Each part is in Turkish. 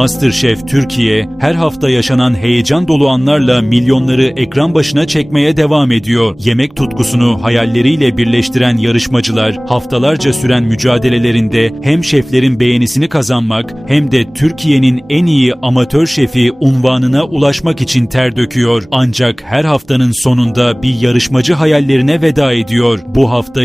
Masterchef Türkiye her hafta yaşanan heyecan dolu anlarla milyonları ekran başına çekmeye devam ediyor. Yemek tutkusunu hayalleriyle birleştiren yarışmacılar haftalarca süren mücadelelerinde hem şeflerin beğenisini kazanmak hem de Türkiye'nin en iyi amatör şefi unvanına ulaşmak için ter döküyor. Ancak her haftanın sonunda bir yarışmacı hayallerine veda ediyor. Bu hafta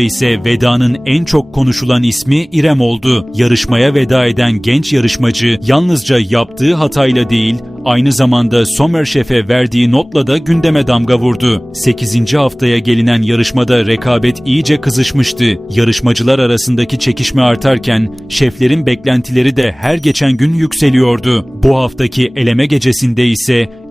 ise vedanın en çok konuşulan ismi İrem oldu. Yarışmaya veda eden genç yarışmacı yalnızca yaptığı hatayla değil, aynı zamanda Somer Şef'e verdiği notla da gündeme damga vurdu. 8. haftaya gelinen yarışmada rekabet iyice kızışmıştı. Yarışmacılar arasındaki çekişme artarken şeflerin beklentileri de her geçen gün yükseliyordu. Bu haftaki eleme gecesinde ise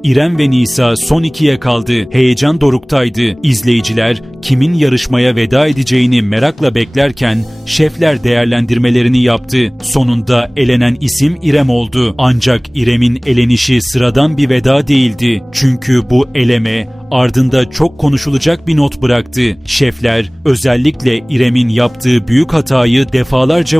İrem ve Nisa son ikiye kaldı. Heyecan doruktaydı. İzleyiciler kimin yarışmaya veda edeceğini merakla beklerken şefler değerlendirmelerini yaptı. Sonunda elenen isim İrem oldu. Ancak İrem'in elenişi sıradan bir veda değildi. Çünkü bu eleme ardında çok konuşulacak bir not bıraktı. Şefler özellikle İrem'in yaptığı büyük hatayı defalarca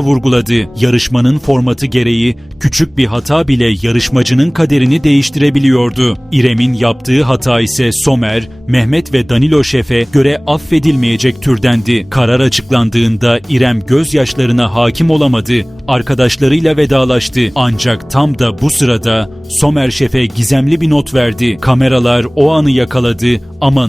vurguladı. Yarışmanın formatı gereği küçük bir hata bile yarışmacının kaderini değiştirebiliyordu. İrem'in yaptığı hata ise Somer, Mehmet ve Danilo Şef'e göre affedilmeyecek türdendi. Karar açıklandığında İrem gözyaşlarına hakim olamadı. Arkadaşlarıyla vedalaştı. Ancak tam da bu sırada Somer Şef'e gizemli bir not verdi. Kameralar o anı yakaladı ama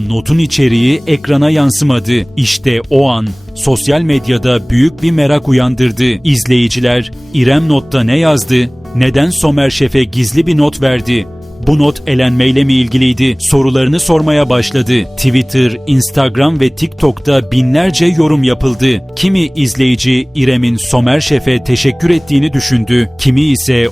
notun içeriği ekrana yansımadı. İşte o an sosyal medyada büyük bir merak uyandırdı. İzleyiciler İrem notta ne yazdı? Neden Somer Şef'e gizli bir not verdi? Bu not elenmeyle mi ilgiliydi? Sorularını sormaya başladı. Twitter, Instagram ve TikTok'ta binlerce yorum yapıldı. Kimi izleyici İrem'in Somer Şef'e teşekkür ettiğini düşündü. Kimi ise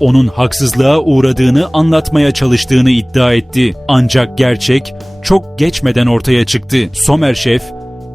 onun haksızlığa uğradığını anlatmaya çalıştığını iddia etti. Ancak gerçek çok geçmeden ortaya çıktı. Somer Şef,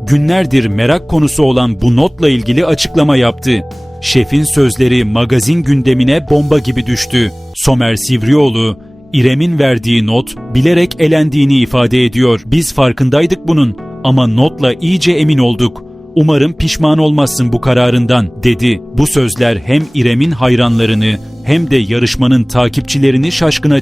günlerdir merak konusu olan bu notla ilgili açıklama yaptı. Şefin sözleri magazin gündemine bomba gibi düştü. Somer Sivrioğlu, İrem'in verdiği not bilerek elendiğini ifade ediyor. Biz farkındaydık bunun ama notla iyice emin olduk. Umarım pişman olmazsın bu kararından dedi. Bu sözler hem İrem'in hayranlarını hem de yarışmanın takipçilerini şaşkına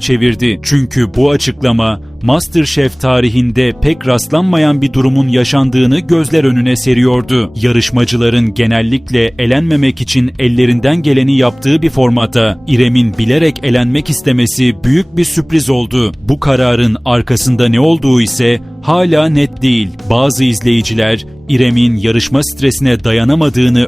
çevirdi. Çünkü bu açıklama MasterChef tarihinde pek rastlanmayan bir durumun yaşandığını gözler önüne seriyordu. Yarışmacıların genellikle elenmemek için ellerinden geleni yaptığı bir formata İrem'in bilerek elenmek istemesi büyük bir sürpriz oldu. Bu kararın arkasında ne olduğu ise hala net değil. Bazı izleyiciler İrem'in yarışma stresine dayanamadığını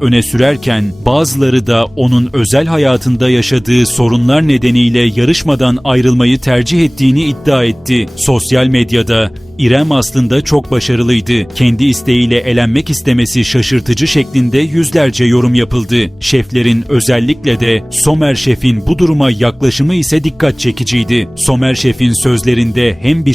öne sürerken bazıları da onun özel hayatında yaşadığı sorunlar nedeniyle yarışmadan ayrılmayı tercih ettiğini iddia etti. Sosyal medyada İrem aslında çok başarılıydı. Kendi isteğiyle elenmek istemesi şaşırtıcı şeklinde yüzlerce yorum yapıldı. Şeflerin özellikle de Somer Şef'in bu duruma yaklaşımı ise dikkat çekiciydi. Somer Şef'in sözlerinde hem bir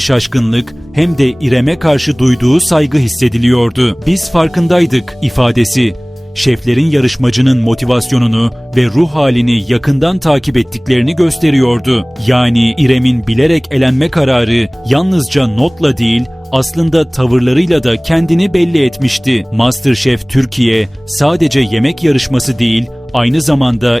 şaşkınlık hem de İrem'e karşı duyduğu saygı hissediliyordu. Biz farkındaydık ifadesi şeflerin yarışmacının motivasyonunu ve ruh halini yakından takip ettiklerini gösteriyordu. Yani İrem'in bilerek elenme kararı yalnızca notla değil, aslında tavırlarıyla da kendini belli etmişti. MasterChef Türkiye sadece yemek yarışması değil, aynı zamanda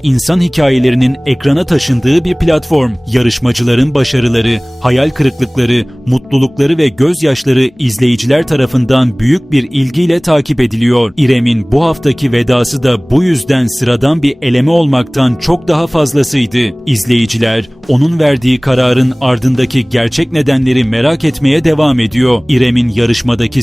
insan hikayelerinin ekrana taşındığı bir platform. Yarışmacıların başarıları, hayal kırıklıkları, mutlulukları ve gözyaşları izleyiciler tarafından büyük bir ilgiyle takip ediliyor. İrem'in bu haftaki vedası da bu yüzden sıradan bir eleme olmaktan çok daha fazlasıydı. İzleyiciler onun verdiği kararın ardındaki gerçek nedenleri merak etmeye devam ediyor. İrem'in yarışmadaki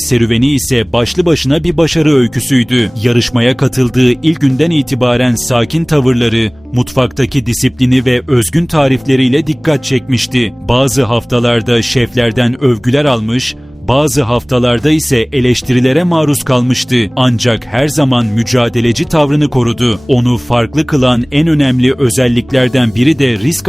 serüveni ise başlı başına bir başarı öyküsüydü. Yarışmaya katıldığı ilk günden itibaren sakin tavırları, mutfaktaki disiplini ve özgün tarifleriyle dikkat çekmişti. Bazı haftalarda şeflerden övgüler almış, bazı haftalarda ise eleştirilere maruz kalmıştı. Ancak her zaman mücadeleci tavrını korudu. Onu farklı kılan en önemli özelliklerden biri de risk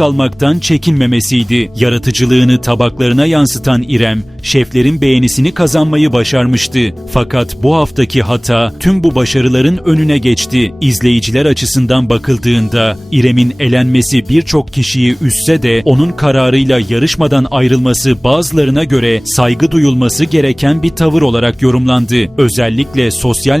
almaktan çekinmemesiydi. Yaratıcılığını tabaklarına yansıtan İrem, şeflerin beğenisini kazanmayı başarmıştı. Fakat bu haftaki hata tüm bu başarıların önüne geçti. İzleyiciler açısından bakıldığında İrem'in elenmesi birçok kişiyi üstse de onun kararıyla yarışmadan ayrılması bazılarına göre saygı duyulması alınması gereken bir tavır olarak yorumlandı. Özellikle sosyal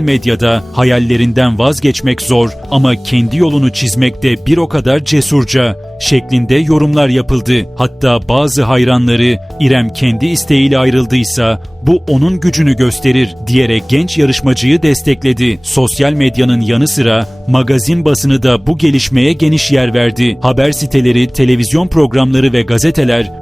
medyada hayallerinden vazgeçmek zor ama kendi yolunu çizmekte bir o kadar cesurca şeklinde yorumlar yapıldı. Hatta bazı hayranları İrem kendi isteğiyle ayrıldıysa bu onun gücünü gösterir diyerek genç yarışmacıyı destekledi. Sosyal medyanın yanı sıra magazin basını da bu gelişmeye geniş yer verdi. Haber siteleri, televizyon programları ve gazeteler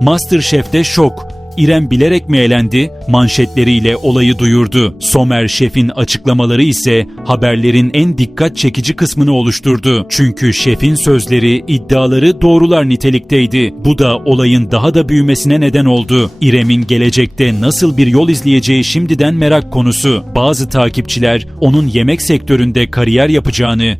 Masterchef'te şok, İrem bilerek mi elendi? Manşetleriyle olayı duyurdu. Somer Şef'in açıklamaları ise haberlerin en dikkat çekici kısmını oluşturdu. Çünkü şefin sözleri, iddiaları doğrular nitelikteydi. Bu da olayın daha da büyümesine neden oldu. İrem'in gelecekte nasıl bir yol izleyeceği şimdiden merak konusu. Bazı takipçiler onun yemek sektöründe kariyer yapacağını,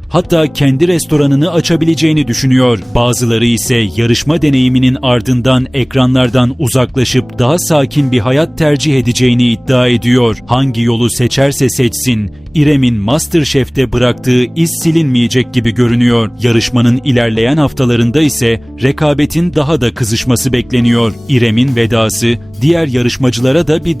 hatta kendi restoranını açabileceğini düşünüyor. Bazıları ise yarışma deneyiminin ardından ekranlardan uzaklaşıp daha sakin bir hayat tercih edeceğini iddia ediyor. Hangi yolu seçerse seçsin, İrem'in Masterchef'te bıraktığı iz silinmeyecek gibi görünüyor. Yarışmanın ilerleyen haftalarında ise rekabetin daha da kızışması bekleniyor. İrem'in vedası diğer yarışmacılara da bir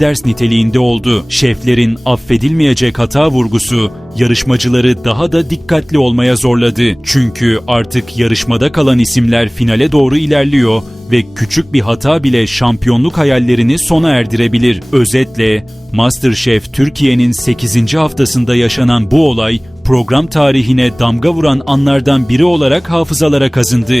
ders niteliğinde oldu. Şeflerin affedilmeyecek hata vurgusu yarışmacıları daha da dikkatli olmaya zorladı. Çünkü artık yarışmada kalan isimler finale doğru ilerliyor ve küçük bir hata bile şampiyonluk hayallerini sona erdirebilir. Özetle MasterChef Türkiye'nin 8. haftasında yaşanan bu olay program tarihine damga vuran anlardan biri olarak hafızalara kazındı.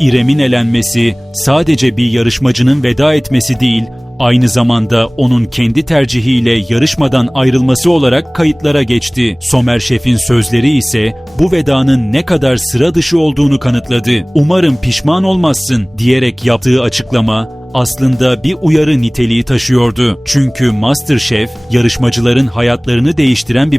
İrem'in elenmesi sadece bir yarışmacının veda etmesi değil, aynı zamanda onun kendi tercihiyle yarışmadan ayrılması olarak kayıtlara geçti. Somer Şef'in sözleri ise bu vedanın ne kadar sıra dışı olduğunu kanıtladı. Umarım pişman olmazsın diyerek yaptığı açıklama aslında bir uyarı niteliği taşıyordu. Çünkü MasterChef yarışmacıların hayatlarını değiştiren bir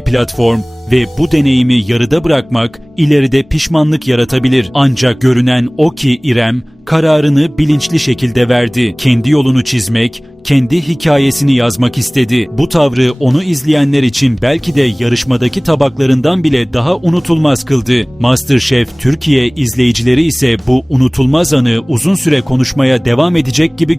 platform ve bu deneyimi yarıda bırakmak ileride pişmanlık yaratabilir. Ancak görünen o ki İrem kararını bilinçli şekilde verdi. Kendi yolunu çizmek, kendi hikayesini yazmak istedi. Bu tavrı onu izleyenler için belki de yarışmadaki tabaklarından bile daha unutulmaz kıldı. MasterChef Türkiye izleyicileri ise bu unutulmaz anı uzun süre konuşmaya devam edecek gibi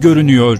görünüyor.